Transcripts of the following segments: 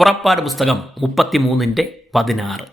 പുറപ്പാട് പുസ്തകം മുപ്പത്തിമൂന്നിന്റെ പതിനാറ്.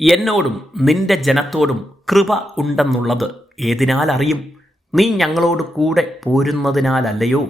എന്നോടും നിന്റെ ജനത്തോടും കൃപ ഉണ്ടെന്നുള്ളത് ഏതിനാൽ അറിയും നീ ഞങ്ങളോട് കൂടെ പോരുന്നതിനാലല്ലയോ?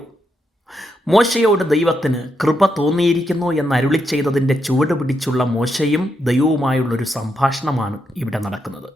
മോശയോട് ദൈവത്തിന് കൃപ തോന്നിയിരിക്കുന്നു എന്ന് അരുളി ചെയ്തതിന്റെ ചുവട് പിടിച്ചുള്ള മോശയും ദൈവവുമായുള്ളൊരു സംഭാഷണമാണ് ഇവിടെ നടക്കുന്നത്.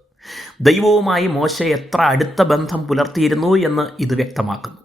ദൈവവുമായി മോശ എത്ര അടുത്ത ബന്ധം പുലർത്തിയിരുന്നു എന്ന് ഇത് വ്യക്തമാക്കുന്നു.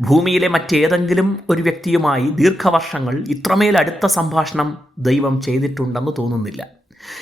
ഭൂമിയിലെ മറ്റേതെങ്കിലും ഒരു വ്യക്തിയുമായി ദീർഘവർഷങ്ങൾ ഇത്രമേൽ അടുത്ത സംഭാഷണം ദൈവം ചെയ്തിട്ടുണ്ടെന്ന് തോന്നുന്നില്ല.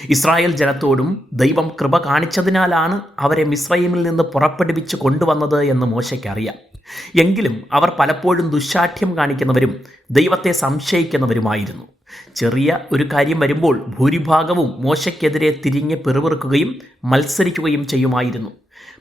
ഇസ്രായേൽ ജനത്തോടും ദൈവം കൃപ കാണിച്ചതിനാലാണ് അവരെ മിസ്രൈമിൽ നിന്ന് പുറപ്പെടുവിച്ച് കൊണ്ടുവന്നത് എന്ന് മോശയ്ക്കറിയാം. എങ്കിലും അവർ പലപ്പോഴും ദുശാഠ്യം കാണിക്കുന്നവരും ദൈവത്തെ സംശയിക്കുന്നവരുമായിരുന്നു. ചെറിയ ഒരു കാര്യം വരുമ്പോൾ ഭൂരിഭാഗവും മോശയ്ക്കെതിരെ തിരിഞ്ഞ് പിറുപിറുക്കുകയും മത്സരിക്കുകയും ചെയ്യുമായിരുന്നു.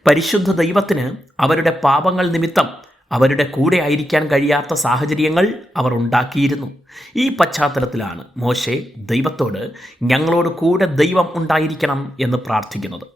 പരിശുദ്ധ ദൈവത്തിന് അവരുടെ പാപങ്ങൾ നിമിത്തം അവരുടെ കൂടെ ആയിരിക്കാൻ കഴിയാത്ത സാഹചര്യങ്ങൾ അവർ ഉണ്ടാക്കിയിരുന്നു. ഈ പശ്ചാത്തലത്തിലാണ് മോശെ ദൈവത്തോട് ഞങ്ങളോട് കൂടെ ദൈവം ഉണ്ടായിരിക്കണം എന്ന് പ്രാർത്ഥിക്കുന്നത്.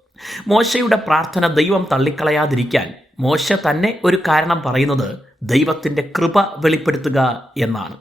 മോശയുടെ പ്രാർത്ഥന ദൈവം തള്ളിക്കളയാതിരിക്കാൻ മോശ തന്നെ ഒരു കാരണം പറയുന്നത് ദൈവത്തിന്റെ കൃപ വെളിപ്പെടുത്തുക എന്നാണ്.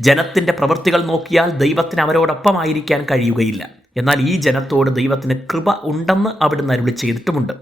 ജനത്തിന്റെ പ്രവൃത്തികൾ നോക്കിയാൽ ദൈവത്തിന് അവരോടൊപ്പമായിരിക്കാൻ കഴിയുകയില്ല. എന്നാൽ ഈ ജനത്തോട് ദൈവത്തിന് കൃപ ഉണ്ടെന്ന് അവിടുന്ന് അരുളി ചെയ്തിട്ടുമുണ്ട്.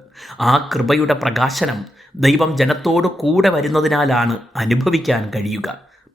ആ കൃപയുടെ പ്രകാശനം ദൈവം ജനത്തോട് കൂടെ വരുന്നതിനാലാണ് അനുഭവിക്കാൻ കഴിയുക.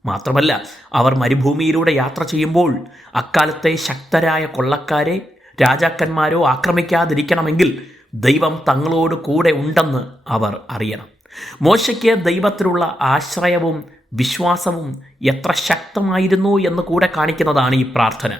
മാത്രമല്ല അവർ മരുഭൂമിയിലൂടെ യാത്ര ചെയ്യുമ്പോൾ അക്കാലത്തെ ശക്തരായ കൊള്ളക്കാരെ രാജാക്കന്മാരോ ആക്രമിക്കാതിരിക്കണമെങ്കിൽ ദൈവം തങ്ങളോട് കൂടെ ഉണ്ടെന്ന് അവർ അറിയണം. മോശയ്ക്ക് ദൈവത്തിലുള്ള ആശ്രയവും വിശ്വാസവും എത്ര ശക്തമായിരുന്നു എന്ന് കൂടെ കാണിക്കുന്നതാണ് ഈ പ്രാർത്ഥന.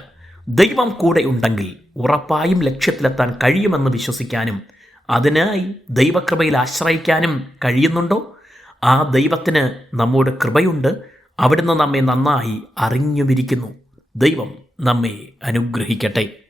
ദൈവം കൂടെ ഉണ്ടെങ്കിൽ ഉറപ്പായും ലക്ഷ്യത്തിലെത്താൻ കഴിയുമെന്ന് വിശ്വസിക്കാനും അതിനായി ദൈവകൃപയിൽ ആശ്രയിക്കാനും കഴിയുന്നുണ്ടോ? ആ ദൈവത്തിന് നമ്മോട് കൃപയുണ്ട്. അവിടുന്ന് നമ്മെ നന്നായി അറിഞ്ഞുമിരിക്കുന്നു. ദൈവം നമ്മെ അനുഗ്രഹിക്കട്ടെ.